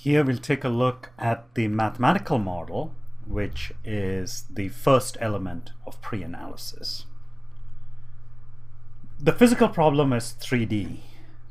Here we'll take a look at the mathematical model, which is the first element of pre-analysis. The physical problem is 3D.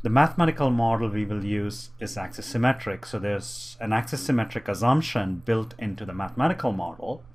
The mathematical model we will use is axisymmetric, so there's an axisymmetric assumption built into the mathematical model.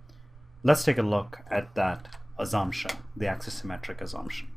Let's take a look at that assumption, the axisymmetric assumption.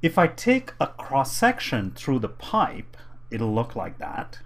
If I take a cross-section through the pipe, it'll look like that.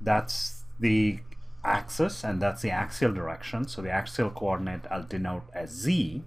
That's the axis and that's the axial direction. So the axial coordinate I'll denote as z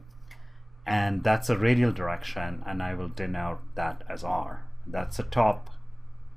and that's a radial direction and I will denote that as r. That's the top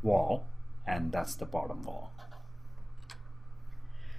wall and that's the bottom wall.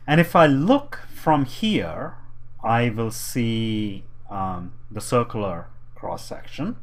And if I look from here, I will see um, the circular cross section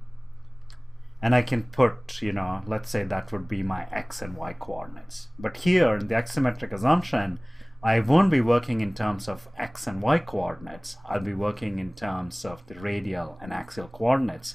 and I can put, you know, let's say that would be my x and y coordinates. But here in the axisymmetric assumption, I won't be working in terms of x and y coordinates. I'll be working in terms of the radial and axial coordinates.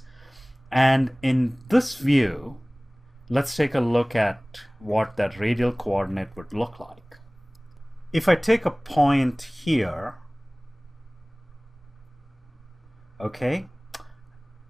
And in this view, let's take a look at what that radial coordinate would look like. If I take a point here, okay,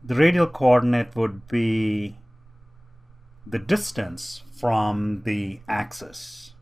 the radial coordinate would be the distance from the axis.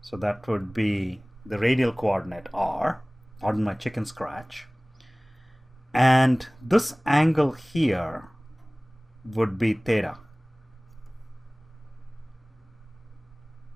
So that would be the radial coordinate r, pardon my chicken scratch. And this angle here would be theta.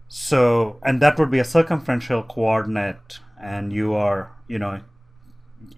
So, and that would be a circumferential coordinate and you are, you know,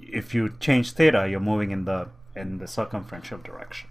if you change theta, you're moving in the in the circumferential direction.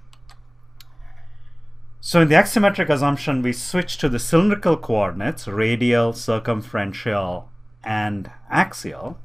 So in the axisymmetric assumption, we switch to the cylindrical coordinates, radial, circumferential, and axial.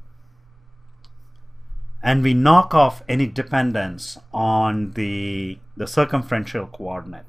And we knock off any dependence on the, the circumferential coordinate,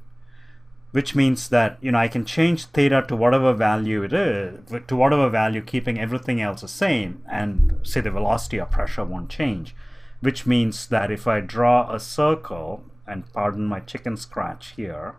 which means that, you know, I can change theta to whatever value it is, to whatever value, keeping everything else the same, and say the velocity or pressure won't change which means that if I draw a circle, and pardon my chicken scratch here,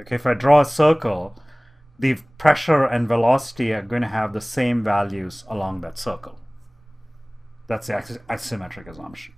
okay, if I draw a circle, the pressure and velocity are going to have the same values along that circle. That's the axisymmetric assumption.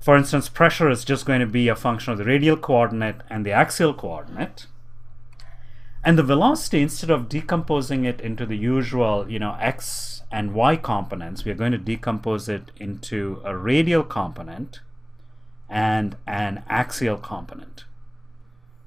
For instance, pressure is just going to be a function of the radial coordinate and the axial coordinate. And the velocity, instead of decomposing it into the usual, you know, x and y components, we are going to decompose it into a radial component and an axial component.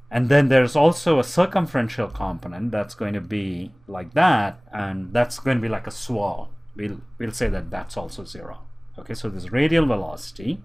And then there's also a circumferential component that's going to be like that, and that's going to be like a swirl. We'll, we'll say that that's also zero. Okay, so this radial velocity,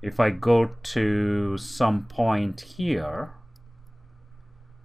if I go to some point here,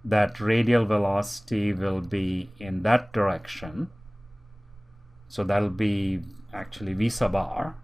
that radial velocity will be in that direction. So that'll be actually v sub r.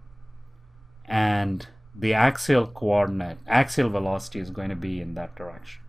And the axial coordinate, axial velocity is going to be in that direction.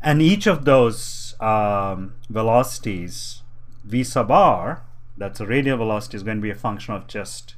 And each of those um, velocities, v sub r, that's a radial velocity, is going to be a function of just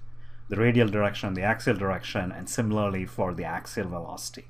the radial direction, the axial direction, and similarly for the axial velocity.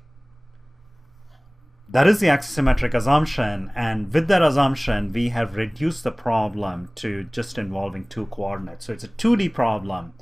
That is the axisymmetric assumption, and with that assumption, we have reduced the problem to just involving two coordinates. So it's a 2D problem,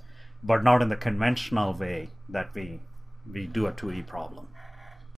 but not in the conventional way that we, we do a 2D problem.